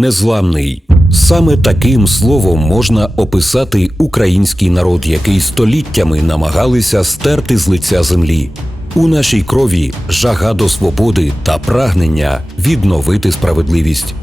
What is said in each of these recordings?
незламний. Саме таким словом можна описати український народ, який століттями намагалися стерти з лиця землі. У нашій крові жага до свободи та прагнення відновити справедливість.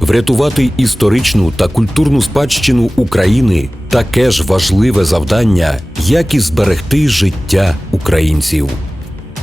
Врятувати історичну та культурну спадщину України таке ж важливе завдання, як і зберегти життя українців.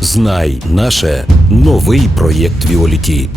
Знай наше новий проєкт Віоліті.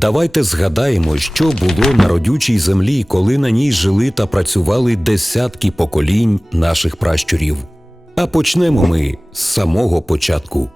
Давайте згадаємо, що було на родючій землі, коли на ній жили та працювали десятки поколінь наших пращурів. А почнемо ми з самого початку.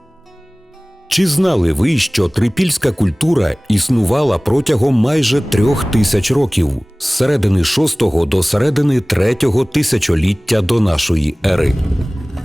Чи знали ви, що трипільська культура існувала протягом майже трьох тисяч років з середини шостого до середини третього тисячоліття до нашої ери?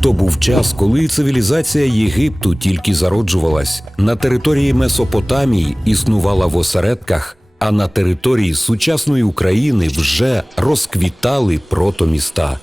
То був час, коли цивілізація Єгипту тільки зароджувалась, на території Месопотамії існувала в осередках, а на території сучасної України вже розквітали протоміста.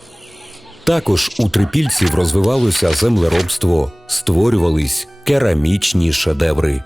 Також у трипільців розвивалося землеробство, створювались керамічні шедеври.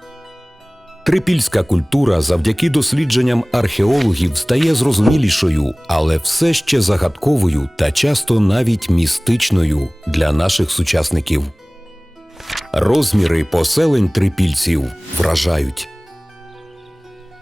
Трипільська культура завдяки дослідженням археологів стає зрозумілішою, але все ще загадковою та часто навіть містичною для наших сучасників. Розміри поселень трипільців вражають.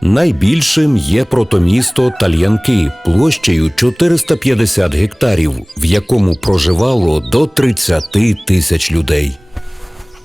Найбільшим є протомісто Тальянки площею 450 гектарів, в якому проживало до 30 тисяч людей.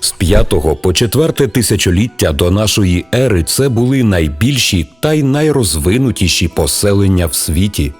З 5 по 4 тисячоліття до нашої ери це були найбільші та й найрозвинутіші поселення в світі.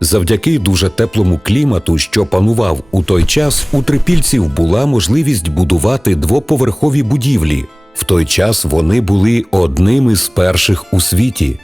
Завдяки дуже теплому клімату, що панував у той час, у трипільців була можливість будувати двоповерхові будівлі. В той час вони були одними з перших у світі.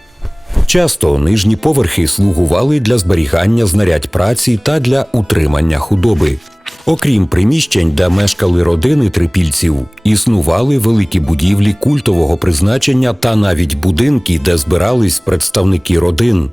Часто нижні поверхи слугували для зберігання знарядь праці та для утримання худоби. Окрім приміщень, де мешкали родини трипільців, існували великі будівлі культового призначення та навіть будинки, де збирались представники родин.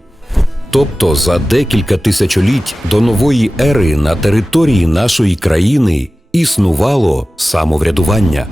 Тобто за декілька тисячоліть до нової ери на території нашої країни існувало самоврядування.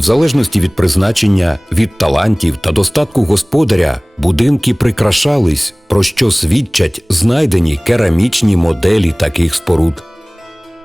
В залежності від призначення, від талантів та достатку господаря, будинки прикрашались, про що свідчать знайдені керамічні моделі таких споруд.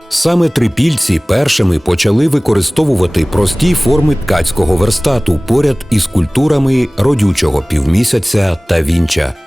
Саме трипільці першими почали використовувати прості форми ткацького верстату поряд із культурами родючого півмісяця та вінча.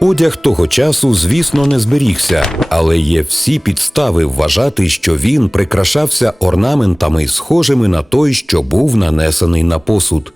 Одяг того часу, звісно, не зберігся, але є всі підстави вважати, що він прикрашався орнаментами, схожими на той, що був нанесений на посуд.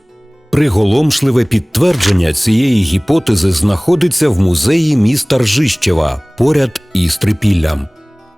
Приголомшливе підтвердження цієї гіпотези знаходиться в музеї міста Ржищева поряд із Трипіллям.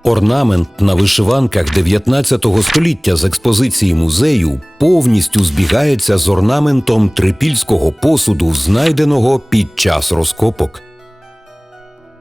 Орнамент на вишиванках 19 століття з експозиції музею повністю збігається з орнаментом трипільського посуду, знайденого під час розкопок.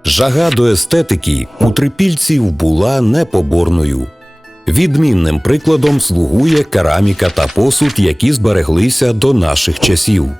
Жага до естетики у трипільців була непоборною. Відмінним прикладом слугує кераміка та посуд, які збереглися до наших часів.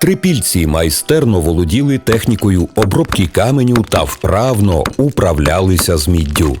Трипільці майстерно володіли технікою обробки каменю та вправно управлялися з міддю.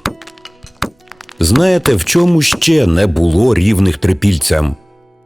Знаєте, в чому ще не було рівних трипільцям?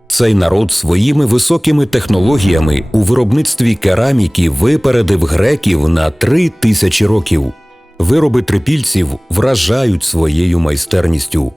Цей народ своїми високими технологіями у виробництві кераміки випередив греків на три тисячі років. Вироби трипільців вражають своєю майстерністю.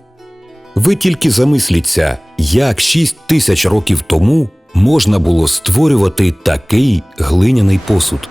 Ви тільки замисліться, як шість тисяч років тому можна було створювати такий глиняний посуд.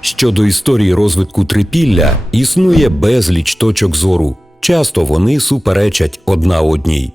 Щодо історії розвитку трипілля, існує безліч точок зору. Часто вони суперечать одна одній.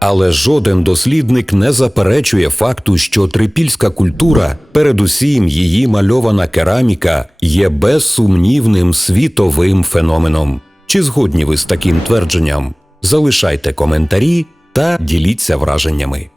Але жоден дослідник не заперечує факту, що трипільська культура, передусім її мальована кераміка, є безсумнівним світовим феноменом. Чи згодні ви з таким твердженням? Залишайте коментарі та діліться враженнями.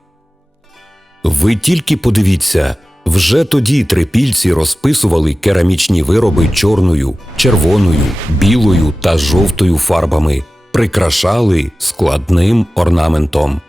Ви тільки подивіться, вже тоді трипільці розписували керамічні вироби чорною, червоною, білою та жовтою фарбами, прикрашали складним орнаментом.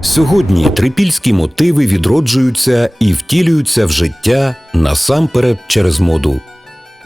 Сьогодні трипільські мотиви відроджуються і втілюються в життя насамперед через моду.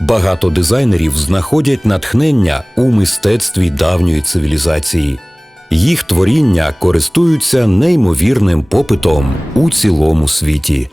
Багато дизайнерів знаходять натхнення у мистецтві давньої цивілізації. Їх творіння користуються неймовірним попитом у цілому світі.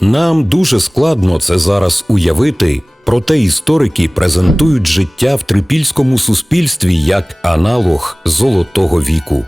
Нам дуже складно це зараз уявити, проте історики презентують життя в трипільському суспільстві як аналог золотого віку.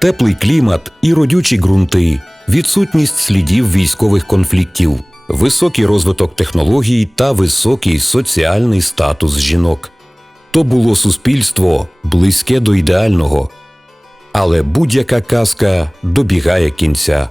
Теплий клімат і родючі ґрунти, відсутність слідів військових конфліктів, високий розвиток технологій та високий соціальний статус жінок. То було суспільство близьке до ідеального. Але будь-яка казка добігає кінця.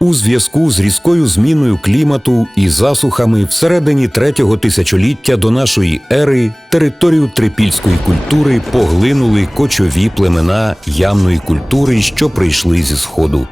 У зв'язку з різкою зміною клімату і засухами всередині третього тисячоліття до нашої ери територію трипільської культури поглинули кочові племена ямної культури, що прийшли зі сходу.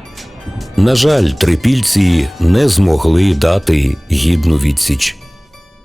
На жаль, трипільці не змогли дати гідну відсіч.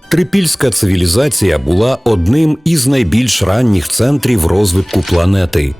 Трипільська цивілізація була одним із найбільш ранніх центрів розвитку планети.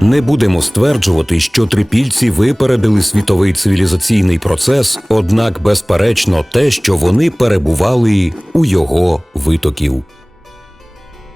Не будемо стверджувати, що трипільці випередили світовий цивілізаційний процес, однак безперечно те, що вони перебували у його витоків.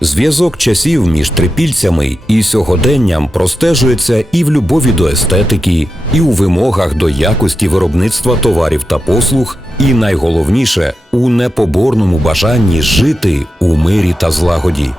Зв'язок часів між трипільцями і сьогоденням простежується і в любові до естетики, і у вимогах до якості виробництва товарів та послуг, і найголовніше у непоборному бажанні жити у мирі та злагоді.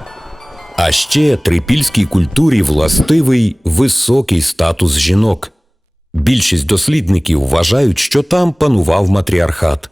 А ще трипільській культурі властивий високий статус жінок. Більшість дослідників вважають, що там панував матріархат.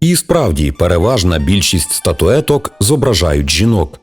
І справді переважна більшість статуеток зображають жінок.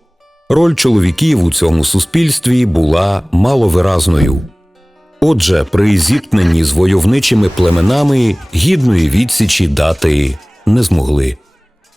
Роль чоловіків у цьому суспільстві була маловиразною. Отже, при зіткненні з войовничими племенами гідної відсічі дати не змогли.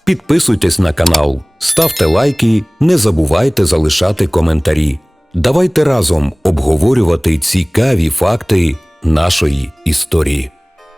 Підписуйтесь на канал, ставте лайки, не забувайте залишати коментарі. Давайте разом обговорювати цікаві факти нашої історії.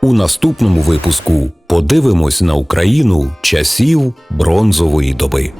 У наступному випуску подивимось на Україну часів бронзової доби.